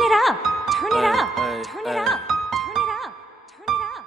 it up. Turn it up. Hey, Turn hey, it hey. up. Turn it up. Turn it up.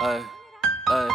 เอ้ยเอ้ย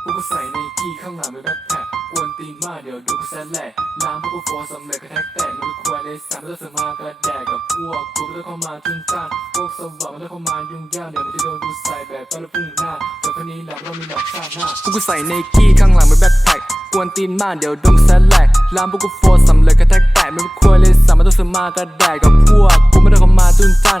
พวกกูใส่ในกี้ข้างหลังเป็นแบ็คแพ็คกวนตีนมากเดี๋ยวดูกูแซนแหลกลามพวกกูฟอร์สำเร็จกระแทกแตกมึงควายในสามไม่ต้องเสมากระแดกกับพวกกูไม่ต้องเข้ามาจุนจ้านพวกสว่างไม่ต้องเข้ามายุ่งยากเดี๋ยวมันจะโดนกูใส่แบบไปแล้วพุ่งหน้าจบคนนี้แหละไม่ต้องมีหลอกชาติหน้าพวกกูใส่ไนกี้ข้างหลังเป็นแบ็คแพ็ค กวนตีนมากเดี๋ยวดงแซนแลกลามพวกกูโฟร์สำเร็จกระแทกแตกไม่ควายเลยสามไม่ต้องเสมากระแดกกับพวกกูไม่ต้องเข้ามาจุนจ้าน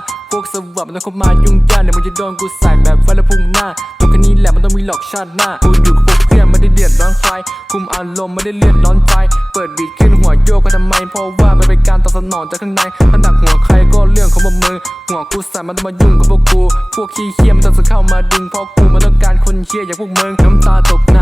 พวกสวัสดิ์ไม่ต้องเข้ามายุ่งยากเดี๋ยวมึงจะโดนกูใส่แบบไฟแล้วพุ่งหน้าจบคนนี้แหละมันต้องมีหลอกชาติหน้ากูอยู่กับพวกเพื่อนไม่ได้เดือดร้อนใครคุมอารมณ์ไม่ได้เลือดร้อนใจเปิดบีทขึ้นหัวโยกก็ทำไมเพราะว่ามันเป็นการตอบสนองจากข้างในถ้าดักหัวใครก็เรื่องของมึงหัวกูใส่มันต้องมายุ่งกับพวกกูพวกขี้เคี้ยมันต้องเข้ามาดึงเพราะกูมันต้องการคนเคี้ยอย่างพวกมึงน้ำตาตกใน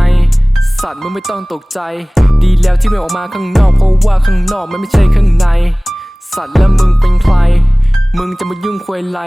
สัตว์มึงไม่ต้องตกใจ ดีแล้วที่ไม่ออกมาข้างนอก เพราะว่าข้างนอกมันไม่ใช่ข้างใน สัตว์แล้วมึงเป็นใคร มึงจะมายุ่งควยไร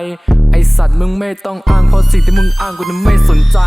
ไอสัตว์มึงไม่ต้องอ้างเพราะสิ่งที่มึงอ้างกูนั้นไม่สนใจ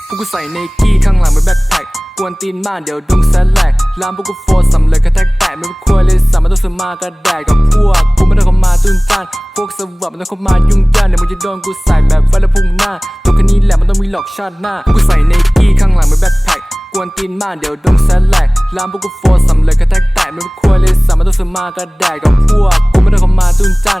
พวกกูใส่ไนกี้ข้างหลังเป็นแบ็คแพ็คกวนตีนมากเดี๋ยวดุงแซนแลกลามพวกกูโฟร์สำเร็จกระแทกแตกไม่เป็นควยเลยสามมันต้องสมากระแดกกับพวกกูไม่ต้องเข้ามาจุนจ้านพวกสวัสดิ์มันต้องเข้ามายุ่งยากเดี๋ยวมึงจะโดนกูใส่แบบไฟแล้วพุ่งหน้าตัวคนนี้แหละมันต้องมีหลอกชาติหน้าพวกกูใส่ไนกี้ข้างหลังเป็นแบ็คแพ็ค กวนตีนมากเดี๋ยวดงแซนแลกลามพวกกูโฟร์สำเร็จกระแทกแตกไม่ควายเลยสามมันต้องสมากระแดกกับพวกกูไม่ต้องเข้ามาจุนจ้าน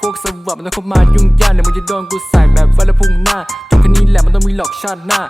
พวกสวัสดิ์มันต้องเข้ามายุ่งยากเดี๋ยวมึงจะโดนกูใส่แบบไฟแล้วพุ่งหน้าทุกคนนี้แหละมันต้องมีหลอกชาติหน้า